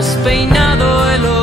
has peinado el